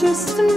just